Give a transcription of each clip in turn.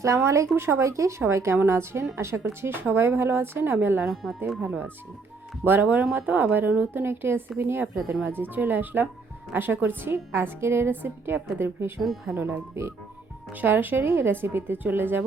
আসসালামু আলাইকুম সবাইকে। সবাই কেমন আছেন? আশা করছি সবাই ভালো আছেন। আমি আল্লাহ রহমতে ভালো আছি। বরাবরের মতো আবারও নতুন একটি রেসিপি নিয়ে আপনাদের মাঝে চলে আসলাম। আশা করছি আজকের এই রেসিপিটি আপনাদের ভীষণ ভালো লাগবে। সরাসরি রেসিপিতে চলে যাব।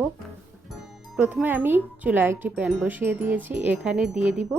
প্রথমে আমি চুলায় একটি প্যান বসিয়ে দিয়েছি। এখানে দিয়ে দিব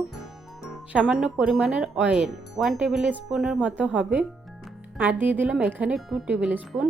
সামান্য পরিমাণের অয়েল ওয়ান টেবিল স্পুনের মতো হবে। আর দিয়ে দিলাম এখানে টু টেবিল স্পুন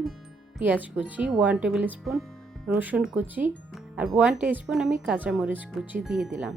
পেঁয়াজ কুচি ওয়ান টেবিল স্পুন রসুন কুচি আর ওয়ান স্পুন আমি কাঁচামরিচ কুচি দিয়ে দিলাম।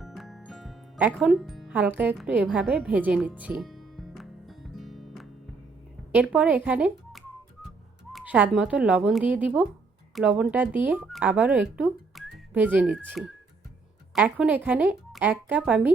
এখন হালকা একটু এভাবে ভেজে নিচ্ছি। এরপর এখানে স্বাদ মতো লবণ দিয়ে দিব। লবণটা দিয়ে আবারও একটু ভেজে নিচ্ছি। এখন এখানে এক কাপ আমি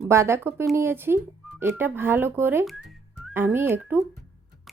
বাঁধাকপি নিয়েছি। এটা ভালো করে আমি একটু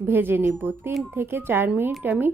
ভেজে নিব। তিন থেকে চার মিনিট আমি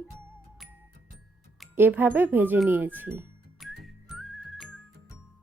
এভাবে ভেজে নিয়েছি।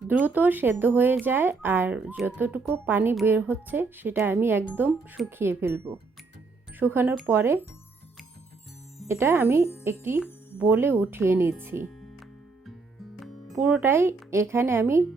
দ্রুত সেদ্ধ হয়ে যায় আর যতটুকু পানি বের হচ্ছে সেটা আমি একদম শুকিয়ে ফেলব। শুকানোর পরে এটা আমি একটি বলে উঠিয়ে নিচ্ছি। পুরোটাই এখানে আমি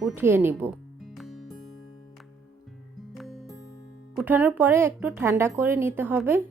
উঠিয়ে নিব। উঠানোর পরে একটু ঠান্ডা করে নিতে হবে।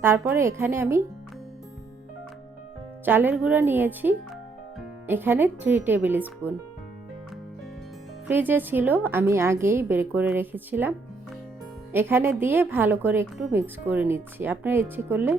তারপরে এখানে আমি চালের গুঁড়া নিয়েছি। এখানে থ্রি টেবিল স্পুন ফ্রিজে ছিল, আমি আগেই বের করে রেখেছিলাম। এখানে দিয়ে ভালো করে একটু মিক্স করে নিচ্ছি। আপনার ইচ্ছে করলে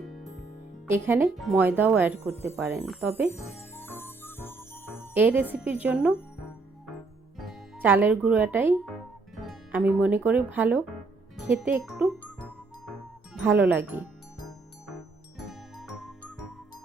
এখানে ময়দাও অ্যাড করতে পারেন। তবে এই রেসিপির জন্য চালের গুঁড়াটাই আমি মনে করি ভালো। খেতে একটু ভালো লাগে।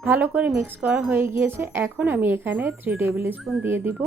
ভালো করে মিক্স করা হয়ে গিয়েছে। এখন আমি এখানে থ্রি টেবিল স্পুন দিয়ে দিব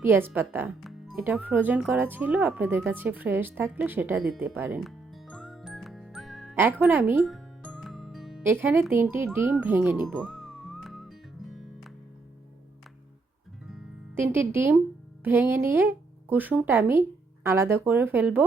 পেঁয়াজ পাতা। এটা ফ্রোজেন করা ছিল, আপনাদের কাছে ফ্রেশ থাকলে সেটা দিতে পারেন। এখন আমি এখানে তিনটি ডিম ভেঙে নিব। তিনটি ডিম ভেঙে নিয়ে কুসুমটা আমি আলাদা করে ফেলব।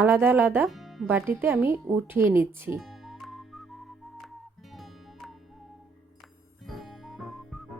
আলাদা আলাদা বাটিতে আমি উঠিয়ে নিচ্ছি।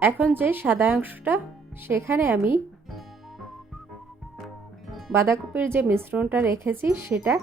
এখন যে সাদা অংশটা, সেখানে আমি বাঁধাকপির যে মিশ্রণটা রেখেছি, সেটা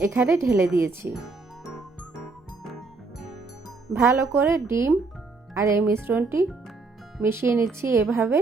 এখানে ঢেলে দিয়েছি। ভালো করে ডিম আর এই মিশ্রণটি মিশিয়ে নিচ্ছি এভাবে।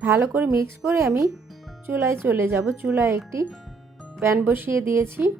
ভালো করে মিক্স করে আমি চুলায় চলে যাব। চুলায় একটি প্যান বসিয়ে দিয়েছি।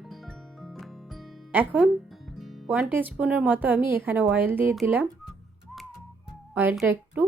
এখন ওয়ান স্পুনের মতো আমি এখানে অয়েল দিয়ে দিলাম। অয়েলটা একটু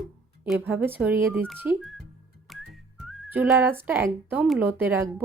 এভাবে ছড়িয়ে দিচ্ছি। চুলার আঁচটা একদম লোতে রাখব,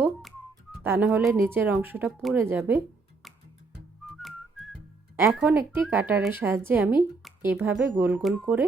তা না হলে নিচের অংশটা পুড়ে যাবে। এখন একটি কাটারের সাহায্যে আমি এভাবে গোল গোল করে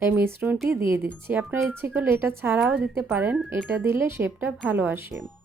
এই মিশ্রণটি দিয়ে দিচ্ছি। আপনার ইচ্ছে করলে এটা ছাড়াও দিতে পারেন, এটা দিলে শেপটা ভালো আসে।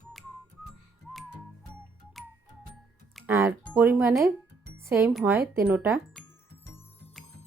আর পরিমাণে সেম হয় তেনোটা।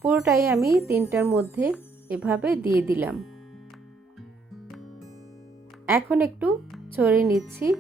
পুরোটাই আমি তিনটার মধ্যে এভাবে দিয়ে দিলাম। এখন একটু ছড়িয়ে নিচ্ছি।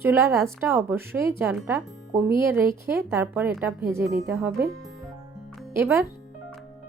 চুলার আঁচটা অবশ্যই জালটা কমিয়ে রেখে তারপর এটা ভেজে নিতে হবে। এবার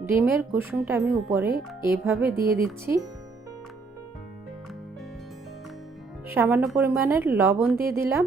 ডিমের কুসুমটা আমি উপরে এভাবে দিয়ে দিচ্ছি। সামান্য পরিমাণের লবণ দিয়ে দিলাম।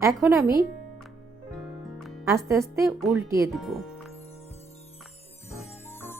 এখন আমি আস্তে আস্তে উল্টিয়ে দিব।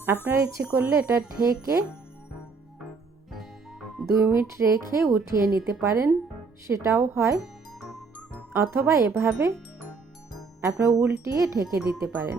আপনারা ইচ্ছে করলে এটা ঢেকে দুই মিনিট রেখে উঠিয়ে নিতে পারেন, সেটাও হয়। অথবা এভাবে আপনারা উল্টিয়ে ঢেকে দিতে পারেন।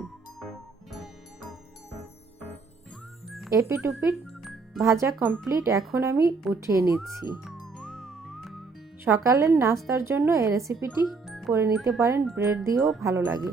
এপিট উপিট ভাজা কমপ্লিট এখন আমি উঠিয়ে নিচ্ছি। সকালের নাস্তার জন্য এই রেসিপিটি করে নিতে পারেন ব্রেড দিয়েও ভালো লাগে।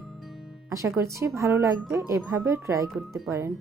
আশা করছি ভালো লাগবে, এভাবে ট্রাই করতে পারেন।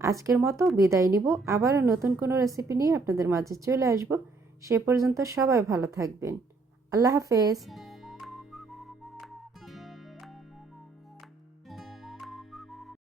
আজকের মতো বিদায় নিব, আবারও নতুন কোনো রেসিপি নিয়ে আপনাদের মাঝে চলে আসব। সে পর্যন্ত সবাই ভালো থাকবেন। আল্লাহ হাফেজ।